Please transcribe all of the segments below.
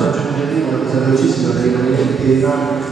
posso aggiungere una cosa velocissima per rimanere in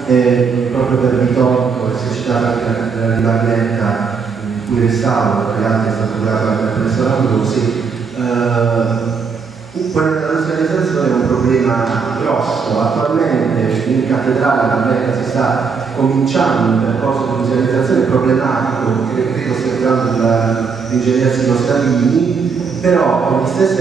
eh, proprio per Vitonico, che anche nella ribarletta in cui restavo, tra l'altro è stato curato anche dal professor Ambrosi, eh, quella della musealizzazione è un problema grosso. Attualmente in cattedrale la Barletta si sta cominciando un percorso di musealizzazione problematico che credo stia entrando dall'ingegner Sino Salini però gli stessi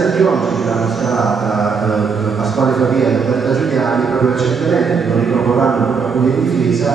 archeologi che l'hanno eh, Pasquale Fabiello e Roberta Giuliani, proprio recentemente, lo riproporranno proprio come difesa,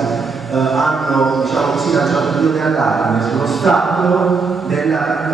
eh, hanno diciamo così, lanciato due allarme sullo stato della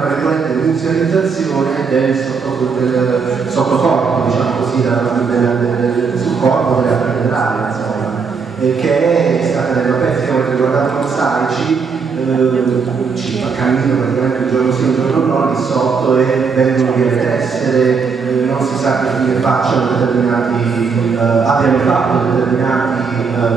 musealizzazione del, sotto, del sottocorpo, diciamo così, del, del, sul corpo della cattedrale, insomma, eh, che è stata nella pezzi che avete ricordato mosaici eh, ci fa cammino praticamente un giorno sì, un giorno no, lì sotto e vengono via tessere, eh, non si sa che fine facciano determinati, eh, abbiano fatto determinati eh,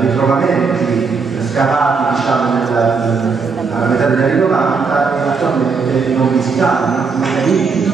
ritrovamenti scavati diciamo nella, nella metà degli anni 90 e attualmente non visitati, non mai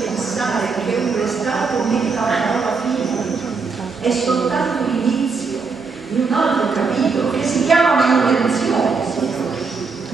pensare che un restauro metta una parola fine, è soltanto l'inizio di un altro capitolo che si chiama manutenzione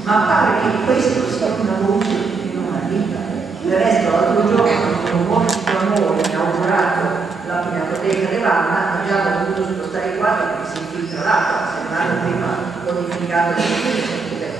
ma pare che questo sia una voce che non arriva. Del resto l'altro giorno con molto amore inaugurato la pinacoteca di Vanna abbiamo dovuto spostare qua perché si infiltra l'acqua, se non hanno prima modificato perché.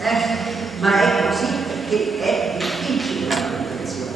Eh? Ma è così perché è difficile la manutenzione.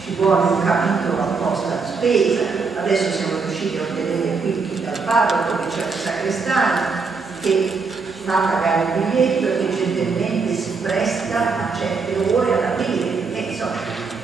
Ci vuole un capitolo apposta di spesa, adesso siamo riusciti a ottenere qui dal parroco che c'è il sacrestano che fa pagare il biglietto e che gentilmente si presta a certe ore ad aprire. E insomma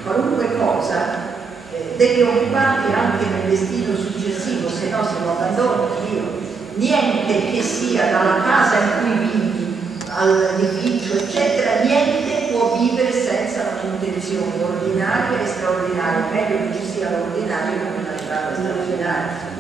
qualunque cosa eh, deve occuparti anche nel destino successivo se no se lo abbandono io niente che sia dalla casa in cui vivi all'edificio eccetera niente può vivere senza la manutenzione ordinaria e straordinaria meglio che ci sia l'ordinario che una straordinaria.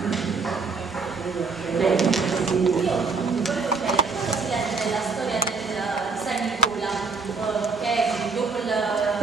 Bene.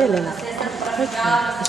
Elena, è stata praticata,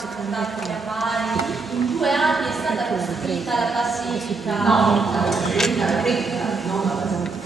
in due anni è stata costruita la basilica. No, la la la basilica.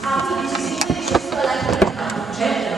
Ah, quindi ci si riferisce solo cripta? Certo,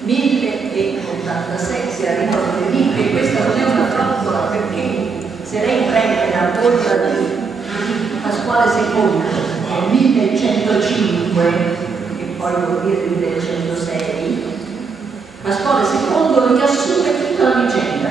1086 si alle lì e questa non è una frottola perché se lei prende la torta di Pasquale II nel 1105, che poi vuol dire 1106, Pasquale II riassume tutta la vicenda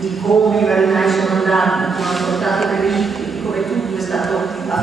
di come i marinai sono andati, come hanno portato i relitti, di come tutto è stato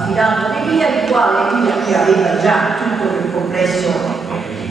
affidato a Elia, il quale Elia che aveva già tutto il complesso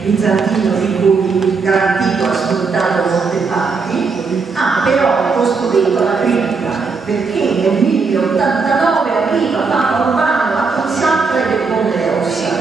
bizantino di cui garantito ha sfruttato molte parti, ha però costruito la cripta perché nel 1089 arriva Papa Urbano a consacra del Ponte Ossa.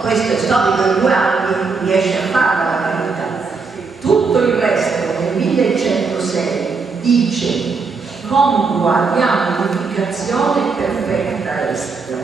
Questo è storico in due anni, riesce a farla la cripta. Tutto il resto 1106 dice congrua riamplificazione perfetta est,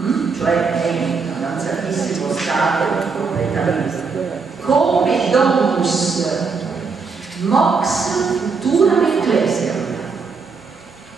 mm? cioè è in avanzatissimo stato completamente, come domus mox futura ecclesia,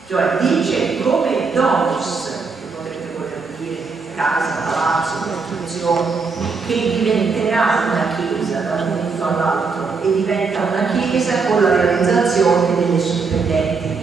cioè dice come domus, che potrebbe voler dire casa, palazzo, costruzione, che diventerà una chiesa da un momento all'altro e diventa una chiesa con la realizzazione delle suppetenti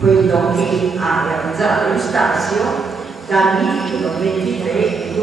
quello che ha realizzato Eustasio dall'inizio 23 e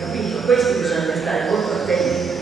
capito? Questo bisogna stare molto attenti.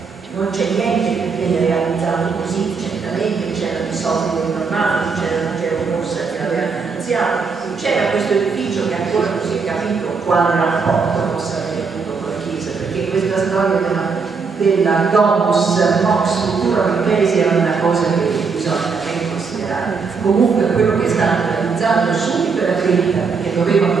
Non c'è niente che viene realizzato così, certamente c'erano i soldi dei normali, c'era Gero Borsa che l'aveva finanziato, c'era questo edificio che ancora non si è capito quale rapporto possa avere avuto con la Chiesa, perché questa storia della della domus mox cultura ecclesia è una cosa che bisogna ben considerare. Comunque quello che stanno realizzando subito è la cripta, perché dovevano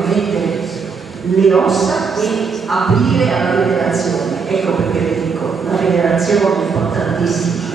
mettere le ossa e aprire alla venerazione. Ecco perché le dico, la venerazione è importantissima.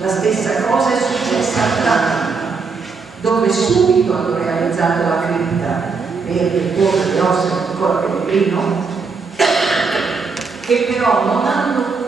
La stessa cosa è successa a Trani, dove subito hanno realizzato la cripta per il cuore le ossa del corpo pellegrino, che però non hanno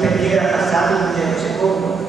perché era passato un intero secondo.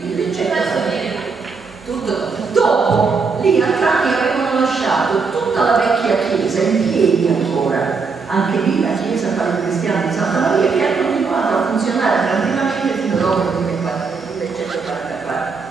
Invece tutto dopo lì a avevano lasciato tutta la vecchia chiesa in piedi ancora, anche lì la chiesa per i cristiani di Santa Maria che ha continuato a funzionare tranquillamente fino dopo il 1944.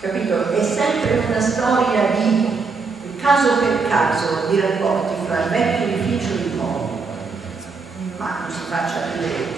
Capito? È sempre una storia di caso per caso di rapporti fra il vecchio edificio e il nuovo, ma non si faccia vedere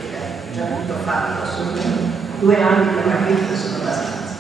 avuto fatto assolutamente. Due anni per capire sono abbastanza.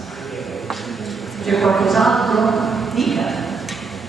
C'è qualcos'altro? Dica.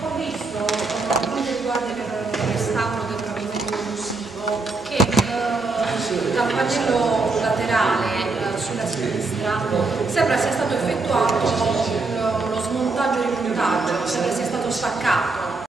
Ho visto, per quanto il restauro del pavimento inclusivo, che eh, dal pannello laterale eh, sulla sinistra sembra sia stato effettuato lo, lo smontaggio e rimontaggio, sembra sia stato staccato